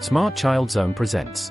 Smart Child Zone presents.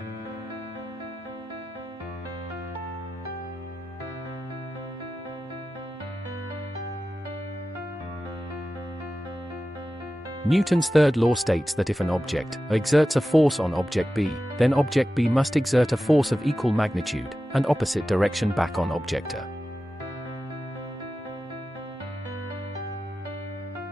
Newton's third law states that if an object exerts a force on object B, then object B must exert a force of equal magnitude and opposite direction back on object A.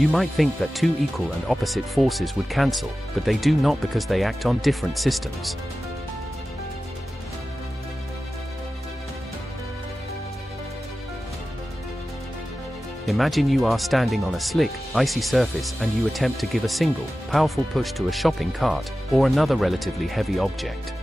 You might think that two equal and opposite forces would cancel, but they do not because they act on different systems. Imagine you are standing on a slick, icy surface and you attempt to give a single, powerful push to a shopping cart, or another relatively heavy object.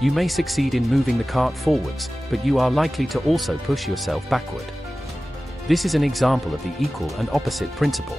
You may succeed in moving the cart forwards, but you are likely to also push yourself backward. This is an example of the equal and opposite principle.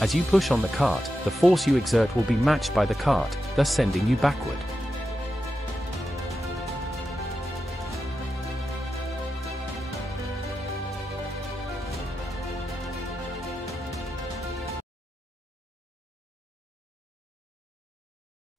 As you push on the cart, the force you exert will be matched by the cart, thus sending you backward.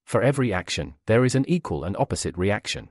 For every action, there is an equal and opposite reaction.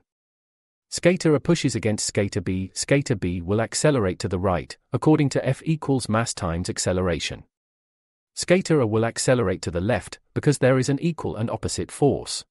Skater A pushes against skater B, skater B will accelerate to the right, according to F equals mass times acceleration. Skater A will accelerate to the left, because there is an equal and opposite force.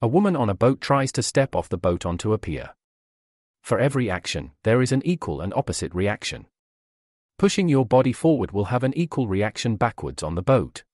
A woman on a boat tries to step off the boat onto a pier. For every action, there is an equal and opposite reaction. Pushing your body forward will have an equal reaction backwards on the boat.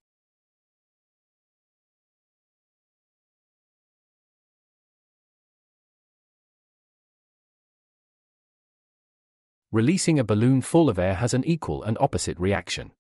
Releasing a balloon full of air has an equal and opposite reaction.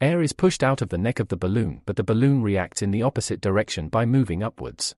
Air is pushed out of the neck of the balloon, but the balloon reacts in the opposite direction by moving upwards.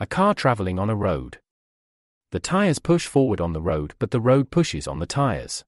A car traveling on a road. The tires push forward on the road, but the road pushes on the tires.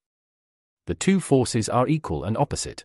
The two forces are equal and opposite.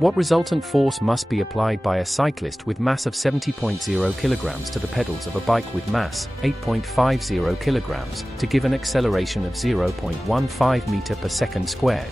What resultant force must be applied by a cyclist with mass of 70.0 kg to the pedals of a bike with mass 8.50 kg to give an acceleration of 0.15 meter per second squared?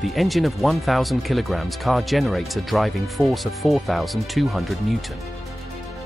The engine of 1000 kg car generates a driving force of 4200 Newton.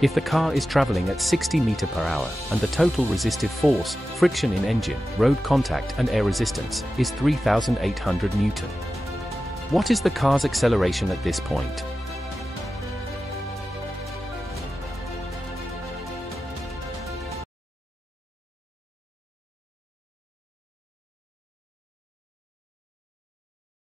If the car is traveling at 60 m per hour and the total resistive force, friction in engine, road contact and air resistance, is 3800 Newton. What is the car's acceleration at this point?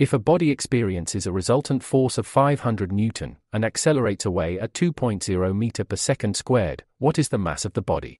If a body experiences a resultant force of 500 Newton and accelerates away at 2.0 meter per second squared, what is the mass of the body?